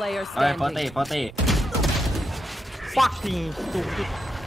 player standing. Alright, potty, potty. Fucking stupid.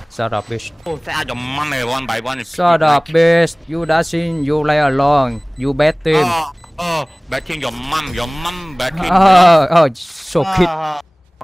Shut up, bitch. Oh, out your money one by one. Shut up, bitch. You dashing, you lay along. You bad team. Oh, oh, bad team, your mom, your mom, bad team. Oh, oh, so ah, kid.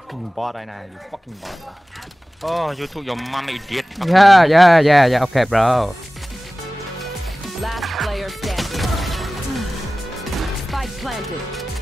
Fucking bot right now, you fucking bot. Oh, you took your mom, idiot. Yeah, yeah, yeah, yeah. Okay, bro. Last player standing. Spike planted.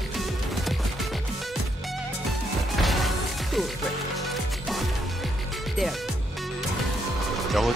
There.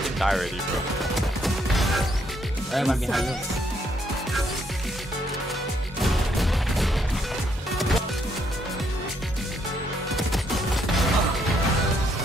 you die already, bro. Behind you.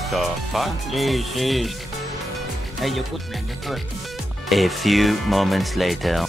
The fuck? Hey, you're good, man. You're good. A few moments later.